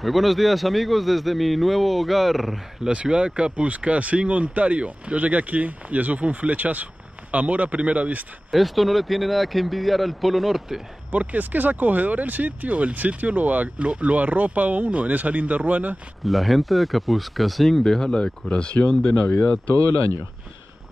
Muy buenos días amigos desde mi nuevo hogar, la ciudad de Kapuskasing, Ontario. Yo llegué aquí y eso fue un flechazo. Amor a primera vista. Esto no le tiene nada que envidiar al Polo Norte, porque es que es acogedor el sitio, el sitio lo, arropa uno en esa linda ruana. La gente de Kapuskasing deja la decoración de Navidad todo el año,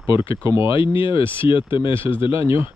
porque como hay nieve siete meses del año,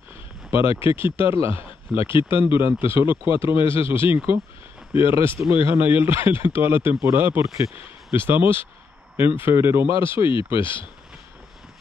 ¿para qué quitarla? La quitan durante solo cuatro meses o cinco y el resto lo dejan ahí el en toda la temporada porque estamos en febrero marzo y pues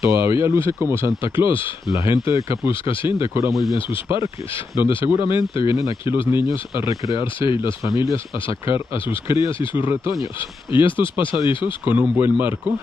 todavía luce como Santa Claus. La gente de Kapuskasing decora muy bien sus parques, donde seguramente vienen aquí los niños a recrearse y las familias a sacar a sus crías y sus retoños. Y estos pasadizos con un buen marco,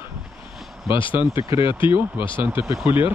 bastante creativo, bastante peculiar,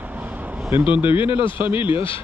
en donde vienen las familias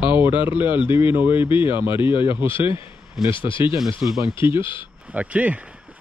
a orarle al Divino Baby, a María y a José, en esta silla, en estos banquillos. Aquí,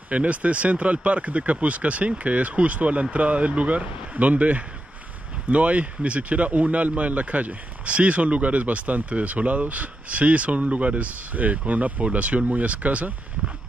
en este Central Park de Kapuskasing, que es justo a la entrada del lugar, donde no hay ni siquiera un alma en la calle. Sí son lugares bastante desolados, sí son lugares eh, con una población muy escasa,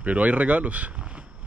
pero hay regalos,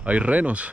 hay renos.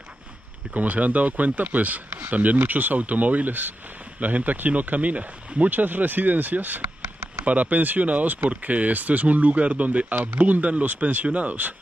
Y como se han dado cuenta, pues también muchos automóviles. La gente aquí no camina. Muchas residencias para pensionados porque este es un lugar donde abundan los pensionados.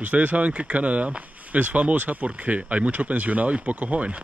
Ustedes saben que Canadá es famosa porque hay mucho pensionado y poco joven.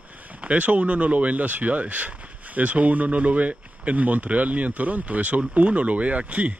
Eso uno no lo ve en las ciudades. Eso uno no lo ve en Montreal ni en Toronto. Eso uno lo ve aquí.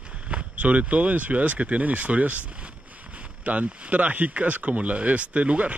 Sobre todo en ciudades que tienen historias tan trágicas como la de este lugar,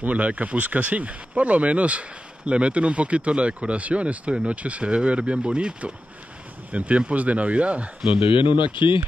como la de Kapuskasing. Por lo menos le meten un poquito la decoración. Esto de noche se debe ver bien bonito en tiempos de Navidad, donde viene uno aquí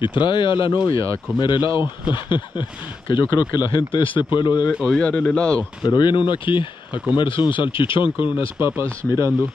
y trae a la novia a comer helado, que yo creo que la gente de este pueblo debe odiar el helado, pero viene uno aquí a comerse un salchichón con unas papas mirando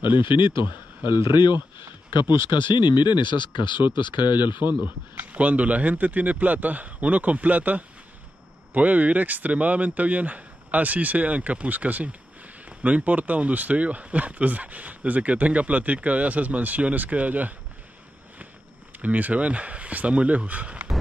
al infinito, al río Capuscasín y miren esas casotas que hay allá al fondo. Cuando la gente tiene plata, uno con plata puede vivir extremadamente bien, así sea en Capuscasín no importa donde usted viva. Entonces, desde que tenga platica, vea esas mansiones que hay allá. Ni se ven, está muy lejos.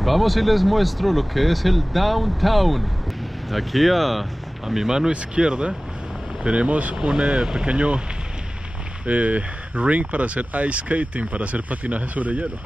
Vamos y les muestro lo que es el downtown. Aquí a, a mi mano izquierda tenemos un eh, pequeño eh, ring para hacer ice skating, para hacer patinaje sobre hielo.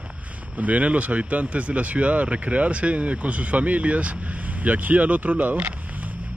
Donde vienen los habitantes de la ciudad a recrearse eh, con sus familias. Y aquí al otro lado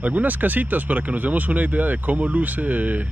algunas casitas para que nos demos una idea de cómo luce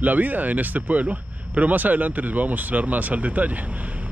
la vida en este pueblo, pero más adelante les voy a mostrar más al detalle.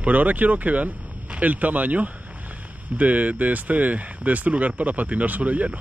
Por ahora quiero que vean el tamaño de, este, de este lugar para patinar sobre hielo.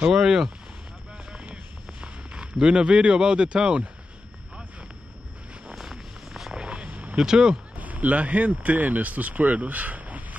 How are you? Doing a video about the town. You too. La gente en estos pueblos,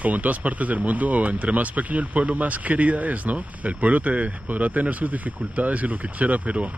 como en todas partes del mundo, entre más pequeño el pueblo, más querida es, ¿no? El pueblo te podrá tener sus dificultades y lo que quiera, pero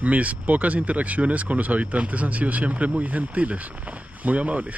mis pocas interacciones con los habitantes han sido siempre muy gentiles, muy amables.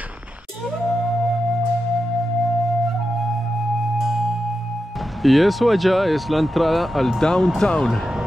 Y eso allá es la entrada al downtown.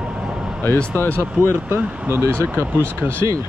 Ahí está esa puerta donde dice Kapuskasing.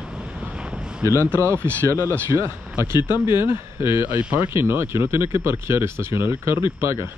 Y es la entrada oficial a la ciudad. Aquí también eh, hay parking, ¿no? Aquí uno tiene que parquear, estacionar el carro y paga.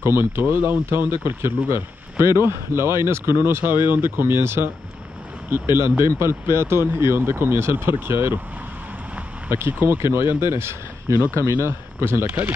Como en todo downtown de cualquier lugar. Pero la vaina es que uno no sabe dónde comienza el andén para el peatón y dónde comienza el parqueadero. Aquí como que no hay andenes y uno camina pues en la calle.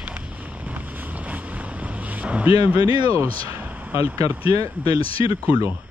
Bienvenidos al Cartier del Círculo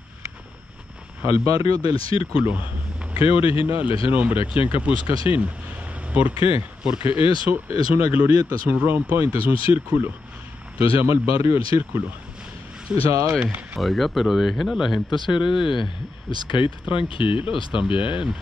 al barrio del Círculo. Qué original ese nombre aquí en Capuscasín. ¿Por qué? Porque eso es una glorieta, es un round point, es un círculo. Entonces se llama el barrio del Círculo. Se sabe. Oiga, pero dejen a la gente hacer eh, skate tranquilos también.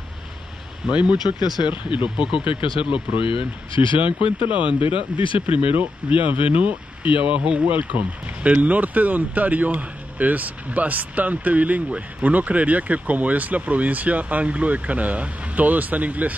No hay mucho que hacer y lo poco que hay que hacer lo prohíben. Si se dan cuenta la bandera dice primero Bienvenue y abajo Welcome. El norte de Ontario es bastante bilingüe. Uno creería que como es la provincia anglo de Canadá, todo está en inglés,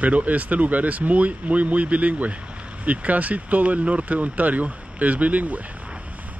pero este lugar es muy, muy, muy bilingüe y casi todo el norte de Ontario es bilingüe.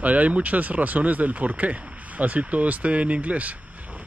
Ahí hay muchas razones del por qué, así todo esté en inglés.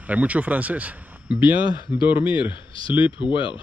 Hay mucho francés. Bien dormir, sleep well.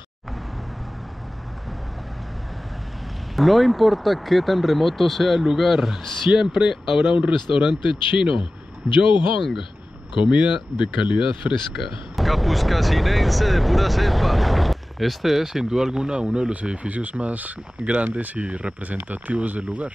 No importa qué tan remoto sea el lugar, siempre habrá un restaurante chino. Joe Hong, comida de calidad fresca. Capuscasinense de pura cepa. Este es sin duda alguna uno de los edificios más grandes y representativos del lugar.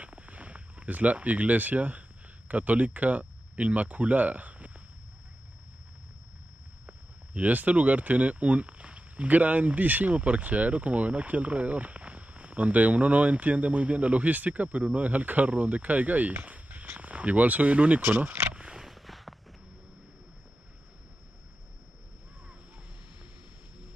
Es la iglesia católica Inmaculada. Y este lugar tiene un grandísimo parqueadero como ven aquí alrededor. Donde uno no entiende muy bien la logística, pero uno deja el carro donde caiga y igual soy el único, ¿no?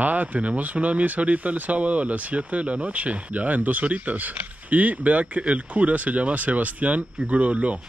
Ah, tenemos una misa ahorita el sábado a las 7 de la noche, ya en dos horitas. Y vea que el cura se llama Sebastián Grolot,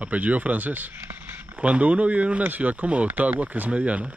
apellido francés. Cuando uno vive en una ciudad como Ottawa, que es mediana,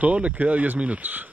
todo le queda 10 minutos.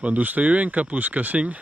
Cuando usted vive en Capuscasín,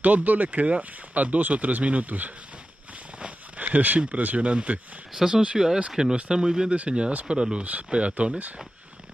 todo le queda a 2 o 3 minutos. Es impresionante. Estas son ciudades que no están muy bien diseñadas para los peatones.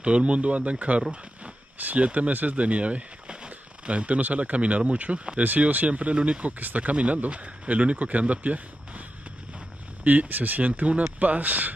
Todo el mundo anda en carro. Siete meses de nieve. La gente no sale a caminar mucho. He sido siempre el único que está caminando, el único que anda a pie. Y se siente una paz.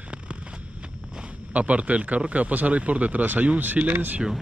Aparte del carro que va a pasar ahí por detrás, hay un silencio.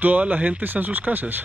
Toda la gente está en sus casas.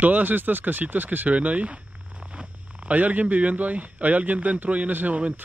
Todas estas casitas que se ven ahí, hay alguien viviendo ahí, hay alguien dentro ahí en ese momento.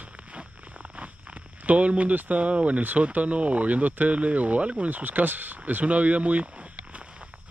Todo el mundo está o en el sótano o viendo tele o algo en sus casas. Es una vida muy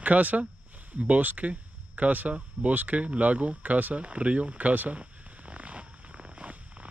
casa, bosque, casa, bosque, lago, casa, río, casa.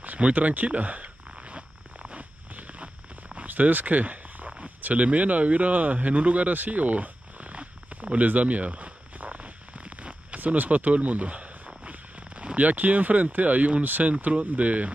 Es muy tranquila. ¿Ustedes qué? ¿Se le miden a vivir en un lugar así o les da miedo? Esto no es para todo el mundo. Y aquí enfrente hay un centro de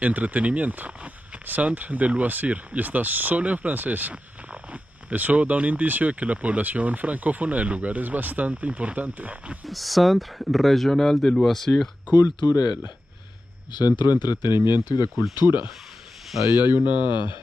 entretenimiento, Centre de Loisir, y está solo en francés. Eso da un indicio de que la población francófona del lugar es bastante importante. Centre Regional de Loisir Culturel, centro de entretenimiento y de cultura. Ahí hay una,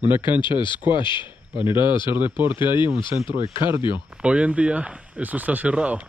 una cancha de squash para ir a hacer deporte ahí, un centro de cardio. Hoy en día esto está cerrado.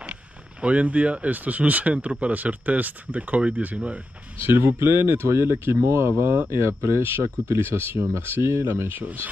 Hoy en día esto es un centro para hacer test de COVID-19. S'il vous plaît, nettoyez l'équipement avant et après chaque utilisation. Merci, la même chose.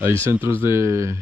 Hay centros de,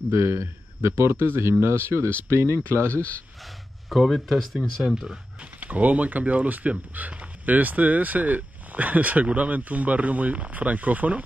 de deportes, de gimnasio, de spinning, clases. COVID Testing Center. ¿Cómo han cambiado los tiempos? Este es eh, seguramente un barrio muy francófono.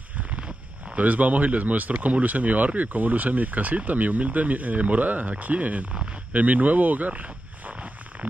Entonces vamos y les muestro cómo luce mi barrio y cómo luce mi casita, mi humilde eh, morada, aquí en, en mi nuevo hogar.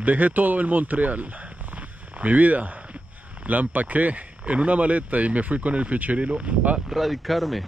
Dejé todo en Montreal. Mi vida la empaqué en una maleta y me fui con el ficherilo a radicarme.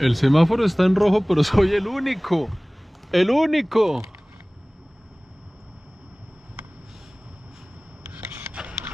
El semáforo está en rojo, pero soy el único. El único.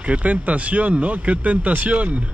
Qué tentación, ¿no? Qué tentación.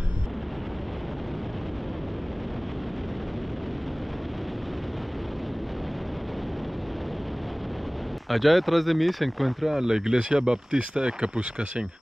Allá detrás de mí se encuentra la iglesia baptista de Capuscasín.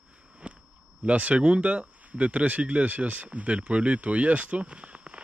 La segunda de tres iglesias del pueblito. Y esto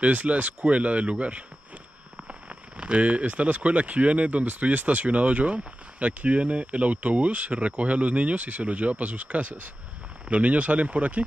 es la escuela del lugar. Eh, esta es la escuela, aquí viene donde estoy estacionado yo. Aquí viene el autobús, se recoge a los niños y se los lleva para sus casas. Los niños salen por aquí,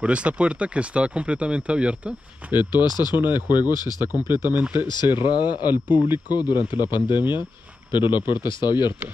por esta puerta que está completamente abierta. Eh, toda esta zona de juegos está completamente cerrada al público durante la pandemia, pero la puerta está abierta.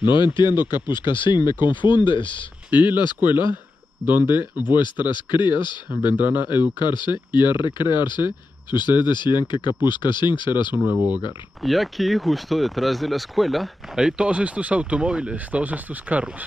No entiendo, Capuscasín, me confundes. Y la escuela donde vuestras crías vendrán a educarse y a recrearse si ustedes deciden que Capuscasín será su nuevo hogar. Y aquí, justo detrás de la escuela, hay todos estos automóviles, todos estos carros.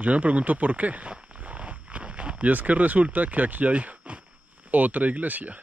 Yo me pregunto por qué. Y es que resulta que aquí hay otra iglesia.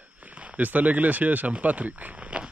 Esta es la iglesia de San Patrick.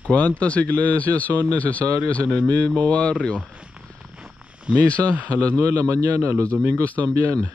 ¿Cuántas iglesias son necesarias en el mismo barrio? Misa a las 9 de la mañana, los domingos también.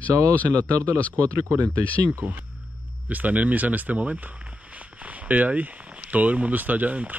Sábados en la tarde a las 4 y 45. están en misa en este momento. He ahí, todo el mundo está allá adentro.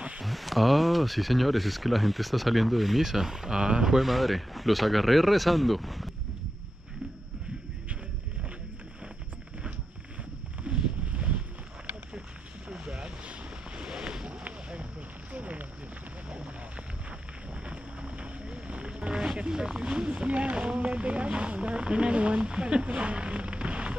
Ah, sí señores, es que la gente está saliendo de misa. Ah, fue madre, los agarré rezando.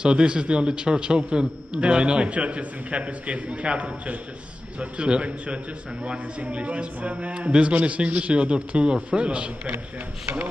So this is the only church open There right are now. three churches in Capiscate and Catholic churches. So two Yeah. French churches and one is English this one. This one is English, the other two are Two French. are French, yeah. No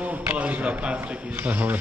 are pastor here. Uh-huh.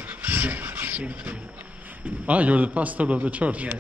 Ah. You're the pastor of the church. Yes.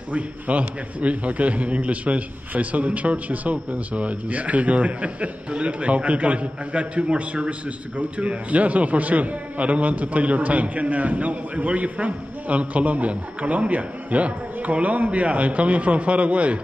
Ah, Yes. oui, okay, English, French. I saw the church is open, so I just Yeah. figure. Absolutely. How I've people- got, I've got two more services to go to. Yeah. Yeah, so for sure. I don't want to take your time. can, uh, no, where are you from? I'm Colombian. Colombia. Yeah, Colombia. I'm coming from far away.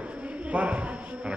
Par-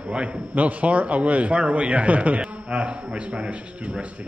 Paraguay. No, far away. Far away, yeah, yeah. yeah. Ah, my Spanish is too rusty.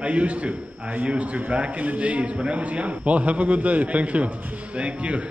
I used to. I used to back in the days when I was young. Well, have a good day. Thank you. Thank you.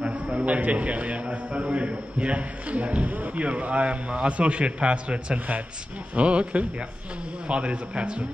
Hasta luego. take care, yeah. Hasta luego. Yeah. Here I am uh, associate pastor at St. Pat's. Oh, okay. Yeah. Father is a pastor.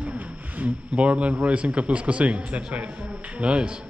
Born and raised in Capuscasing. That's right. Nice.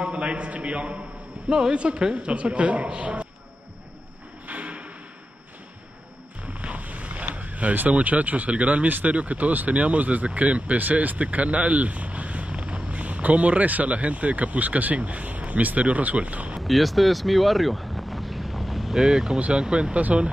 Want the lights to be on? No, it's okay. It's okay. Ahí está muchachos, el gran misterio que todos teníamos desde que empecé este canal. ¿Cómo reza la gente de Capuscasín? Misterio resuelto. Y este es mi barrio. Eh, como se dan cuenta son,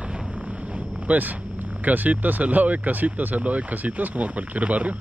pues, casitas al lado de casitas al lado de casitas, como cualquier barrio.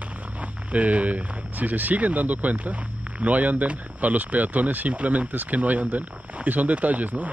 Eh, si se siguen dando cuenta, no hay andén. Para los peatones simplemente es que no hay andén. Y son detalles, ¿no?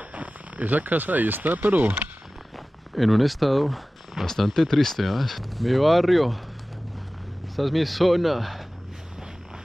Esa casa ahí está, pero en un estado bastante triste. ¿ah? Mi barrio, esta es mi zona,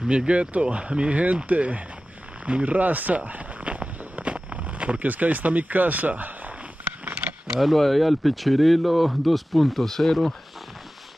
mi gueto, mi gente, mi raza. Porque es que ahí está mi casa. Halo ahí al Pichirilo 2.0.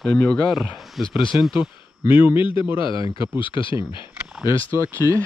En mi hogar les presento mi humilde morada en Capuscasín. Esto aquí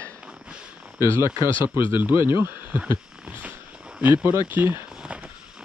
es la casa pues del dueño. y por aquí,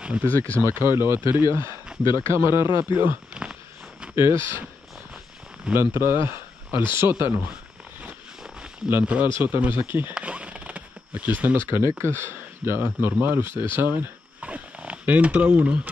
antes de que se me acabe la batería de la cámara rápido, es la entrada al sótano. La entrada al sótano es aquí. Aquí están las canecas, ya normal, ustedes saben. Entra uno.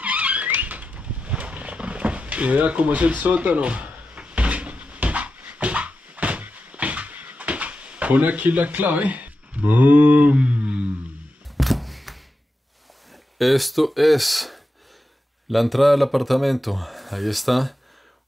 Y vea cómo es el sótano. Pone aquí la clave. ¡Boom! Esto es la entrada del apartamento. Ahí está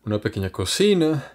una pequeña cocina,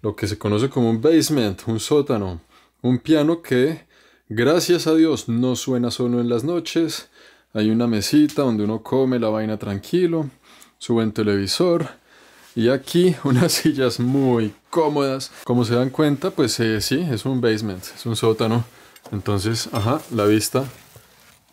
lo que se conoce como un basement, un sótano, un piano que, gracias a Dios, no suena solo en las noches. Hay una mesita donde uno come la vaina tranquilo, su buen televisor y aquí unas sillas muy cómodas. Como se dan cuenta, pues eh, sí, es un basement, es un sótano. Entonces, ajá, la vista,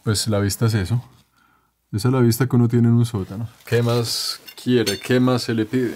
pues la vista es eso. Esa es la vista que uno tiene en un sótano. ¿Qué más quiere? ¿Qué más se le pide?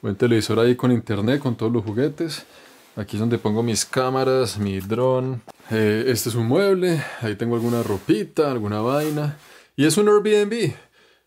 Buen televisor ahí con internet, con todos los juguetes. Aquí es donde pongo mis cámaras, mi dron. Eh, este es un mueble. Ahí tengo alguna ropita, alguna vaina. Y es un Airbnb.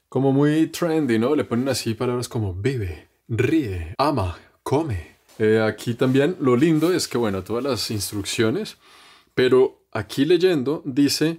Como muy trendy, ¿no? Le ponen así palabras como vive, ríe, ama, come. Eh, aquí también lo lindo es que, bueno, todas las instrucciones. Pero aquí leyendo dice...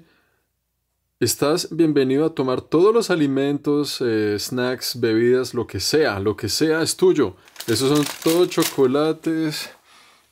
Estás bienvenido a tomar todos los alimentos, eh, snacks, bebidas, lo que sea, lo que sea es tuyo. Esos son todos chocolates.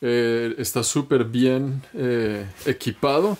eh, está súper bien eh, equipado.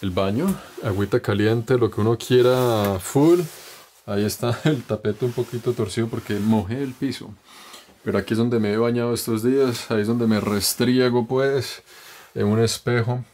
El baño, agüita caliente, lo que uno quiera full. Ahí está el tapete un poquito torcido porque mojé el piso. Pero aquí es donde me he bañado estos días. Ahí es donde me restriego pues. En un espejo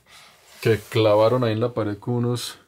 que clavaron ahí en la pared con unos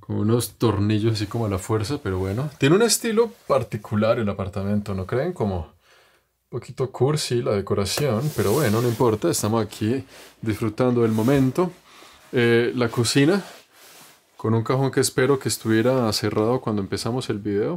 con unos tornillos así como a la fuerza, pero bueno. Tiene un estilo particular el apartamento, ¿no creen? Como un poquito cursi la decoración, pero bueno, no importa, estamos aquí disfrutando del momento. Eh, la cocina, con un cajón que espero que estuviera cerrado cuando empezamos el video.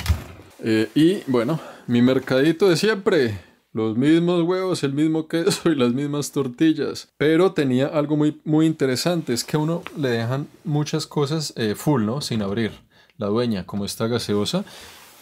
Eh, y bueno, mi mercadito de siempre, los mismos huevos, el mismo queso y las mismas tortillas. Pero tenía algo muy, muy interesante, es que a uno le dejan muchas cosas eh, full, ¿no? Sin abrir. La dueña, como esta gaseosa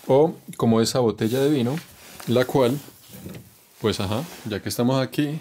o como esa botella de vino, la cual, pues ajá, ya que estamos aquí,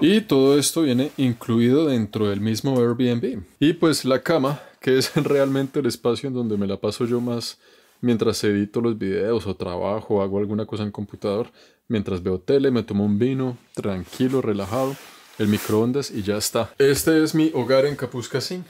y todo esto viene incluido dentro del mismo Airbnb. Y pues la cama, que es realmente el espacio en donde me la paso yo más mientras edito los videos o trabajo o hago alguna cosa en computador, mientras veo tele, me tomo un vino, tranquilo, relajado, el microondas y ya está. Este es mi hogar en Capuscasín.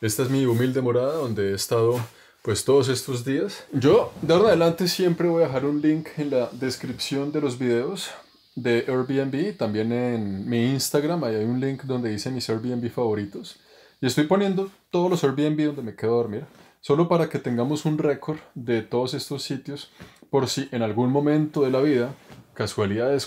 Esta es mi humilde morada donde he estado pues todos estos días. Yo de ahora adelante siempre voy a dejar un link en la descripción de los videos de Airbnb, también en mi Instagram, ahí hay un link donde dice mis Airbnb favoritos. Y estoy poniendo todos los Airbnb donde me quedo a dormir, solo para que tengamos un récord de todos estos sitios, por si en algún momento de la vida, casualidades,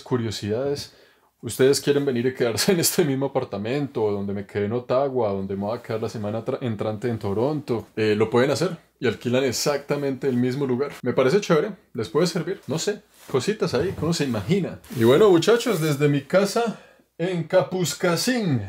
curiosidades, ustedes quieren venir y quedarse en este mismo apartamento, donde me quedé en Ottawa, donde me voy a quedar la semana entrante en Toronto, eh, lo pueden hacer y alquilan exactamente el mismo lugar. Me parece chévere, les puede servir, no sé, cositas ahí, ¿cómo se imagina? Y bueno, muchachos, desde mi casa en Capuscasín,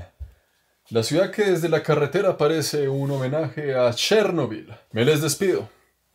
la ciudad que desde la carretera parece un homenaje a Chernobyl. Me les despido.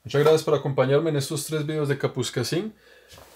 Muchas gracias por acompañarme en estos tres videos de Capuscasín.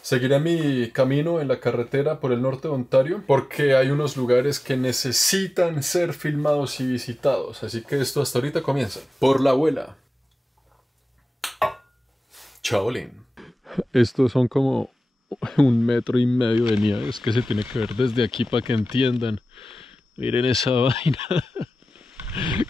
Seguiré mi camino en la carretera por el norte de Ontario porque hay unos lugares que necesitan ser filmados y visitados. Así que esto hasta ahorita comienza. Por la abuela. Chaolin. Estos son como un metro y medio de nieve. Es que se tiene que ver desde aquí para que entiendan. Miren esa vaina.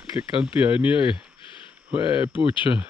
Qué cantidad de nieve. pucha.